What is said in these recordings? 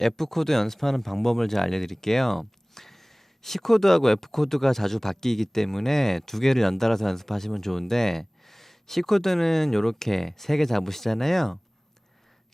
F 코드 연습하는 방법을 제가 알려드릴게요. C 코드하고 F 코드가 자주 바뀌기 때문에 두 개를 연달아서 연습하시면 좋은데 C 코드는 이렇게 세 개 잡으시잖아요.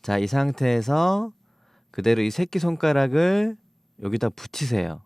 자, 이 상태에서 그대로 이 새끼 손가락을 여기다 붙이세요.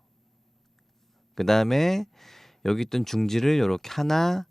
그 다음에 여기 있던 중지를 이렇게 하나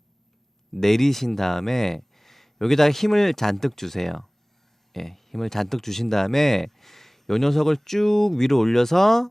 내리신 다음에 여기다 힘을 잔뜩 주세요. 예, 힘을 잔뜩 주신 다음에 요 녀석을 쭉 위로 올려서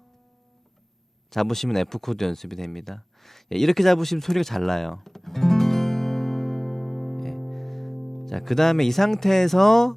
잡으시면 F 코드 연습이 됩니다. 예, 이렇게 잡으시면 소리가 잘 나요. 예. 자, 그 다음에 이 상태에서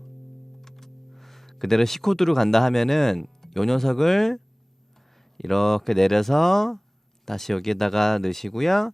그대로 C 코드로 간다 하면은 요 녀석을 이렇게 내려서 다시 여기에다가 넣으시고요.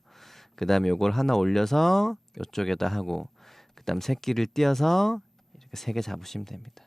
그 다음에 요걸 하나 올려서 요쪽에다 하고 그 다음 새끼를 띄어서 이렇게 세 개 잡으시면 됩니다.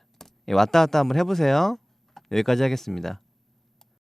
예, 왔다 갔다 한번 해보세요. 여기까지 하겠습니다.